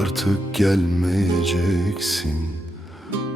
Artık gelmeyeceksin.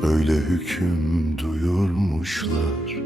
Öyle hüküm duyurmuşlar.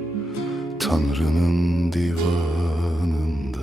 Tanrı'nın divanında.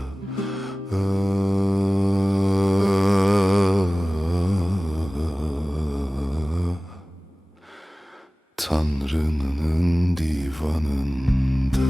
Tanrı'nın divanında.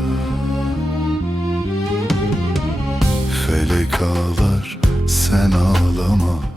Felek ağlar sen ağlama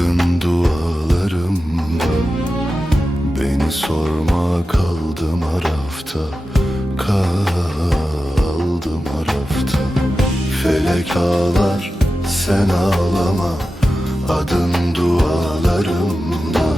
Adın dualarımda Beni sorma kaldım arafta Kaldım arafta Felek ağlar sen ağlama. Adın dualarımda.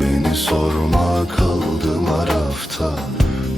Beni sorma kaldım arafta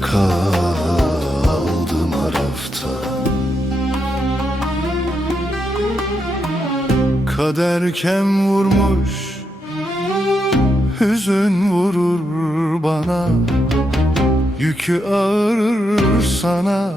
Kaldım Kaderken vurmuş. Hüzün vurur bana Yükü ağır sana.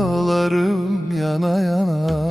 Ağlarım yana yana.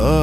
Ah,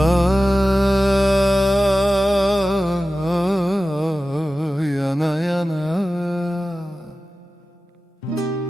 Yana yana.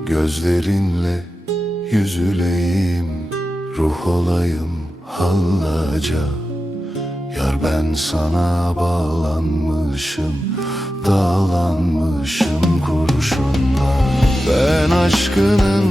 Gözlerinle yüzüleyim Ruh olayım hallaca Yar ben sana bağlanmışım Dağlanmışım kurşunla. Ben aşkının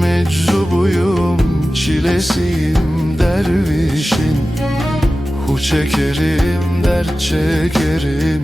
meczubuyum Çilesiyim dervişin. Hu çekerim dert çekerim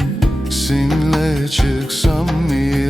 Sinle çıksam miraca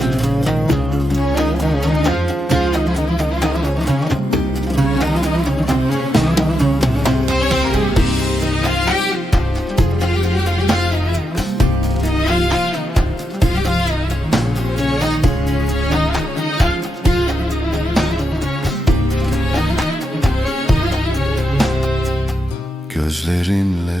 Gözlerinle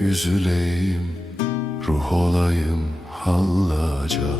yüzüleyim Ruh olayım hallaca.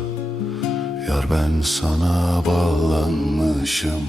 Yar ben sana bağlanmışım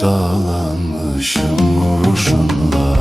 Dağlanmışım vuruşunla.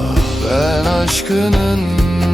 Ben aşkının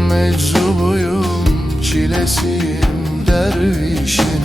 meczubuyum Çilesiyim dervişin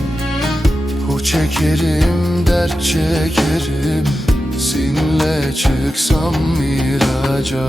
Hu çekerim dert çekerim Sinle çıksam miraca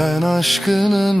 Ben aşkının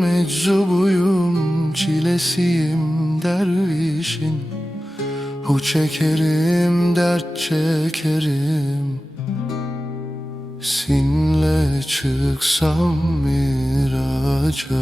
meczubuyum Çilesiyim dervişin. Hu çekerim dert çekerim. Sinle çıksam miraca